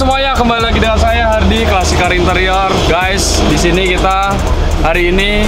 semuanya, kembali lagi dengan saya Hardi Klasikar Interior. Guys, di sini kita hari ini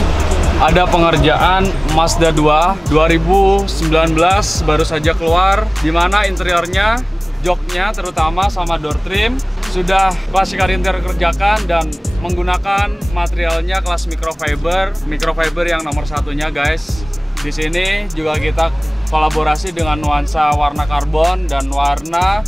ada pengerjaan Mazda 2 2019 baru saja keluar di mana interiornya, joknya terutama sama door trim sudah Klasikar Interior kerjakan dan menggunakan materialnya kelas microfiber, microfiber yang nomor satunya guys. Di sini juga kita kolaborasi dengan nuansa warna karbon dan warna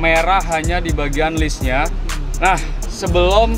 merah hanya di bagian listnya. Nah, sebelum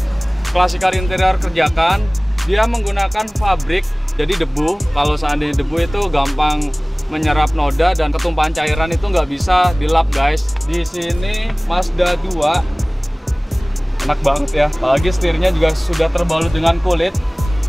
Klasikar Interior kerjakan, dia menggunakan fabrik, jadi debu. Kalau seandainya debu itu gampang menyerap noda dan ketumpahan cairan itu nggak bisa dilap guys. Di sini Mazda 2 enak banget ya, apalagi setirnya juga sudah terbalut dengan kulit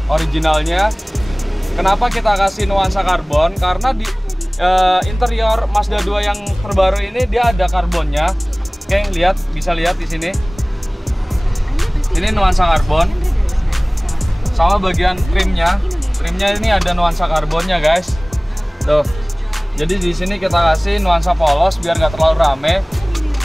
originalnya. Kenapa kita kasih nuansa karbon? Karena di uh, interior Mazda 2 yang terbaru ini dia ada karbonnya. Oke, lihat bisa lihat di sini. Ini nuansa karbon. Sama bagian trimnya. Trimnya ini ada nuansa karbonnya, guys. Tuh. Jadi di sini kita kasih nuansa polos biar nggak terlalu rame.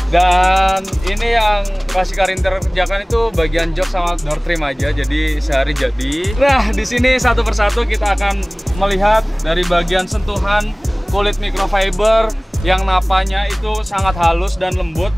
Dan ini yang kasih karinter kerjakan itu bagian jok sama door trim aja, jadi sehari jadi. Nah, di sini satu persatu kita akan melihat dari bagian sentuhan kulit microfiber yang napanya itu sangat halus dan lembut.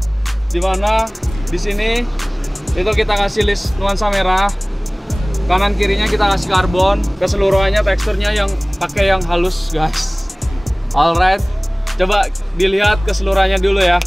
Di mana di sini itu kita kasih list nuansa merah, kanan kirinya kita kasih karbon, keseluruhannya teksturnya yang pakai yang halus guys. Alright, coba dilihat keseluruhannya dulu ya.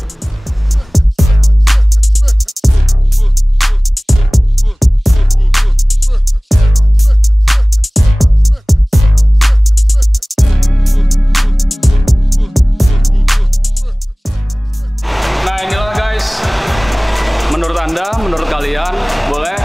Anda, menurut kalian, boleh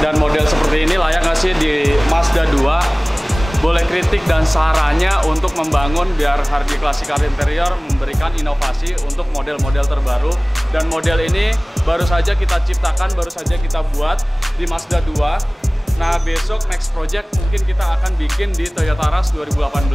dan model seperti ini layak nggak sih di Mazda 2? Boleh kritik dan sarannya untuk membangun biar Hardy Classic Car Interior memberikan inovasi untuk model-model terbaru. Dan model ini baru saja kita ciptakan, baru saja kita buat di Mazda 2. Nah besok next project mungkin kita akan bikin di Toyota Rush 2018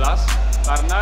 karena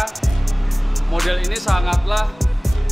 model ini sangatlah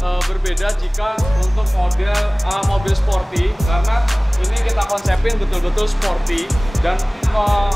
uh, berbeda jika untuk model uh, mobil sporty. Karena ini kita konsepin betul-betul sporty dan uh,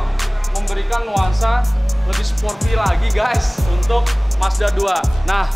memberikan nuansa lebih sporty lagi guys untuk Mazda 2 nah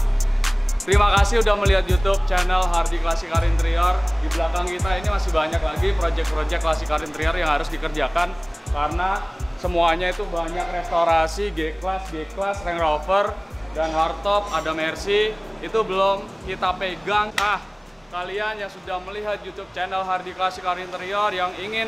terima kasih udah melihat YouTube channel Hardy Classic Car Interior. Di belakang kita ini masih banyak lagi project-project Classic Car Interior yang harus dikerjakan karena semuanya itu banyak restorasi G-Class, G-Class, Range Rover dan hardtop ada Mercy itu belum kita pegang. Ah kalian yang sudah melihat YouTube channel Hardy Classic Car Interior yang ingin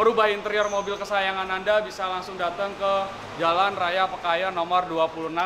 merubah interior mobil kesayangan Anda bisa langsung datang ke Jalan Raya Pekaya nomor 26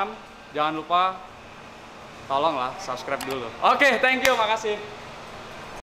jangan lupa tolonglah subscribe dulu. Oke okay, thank you makasih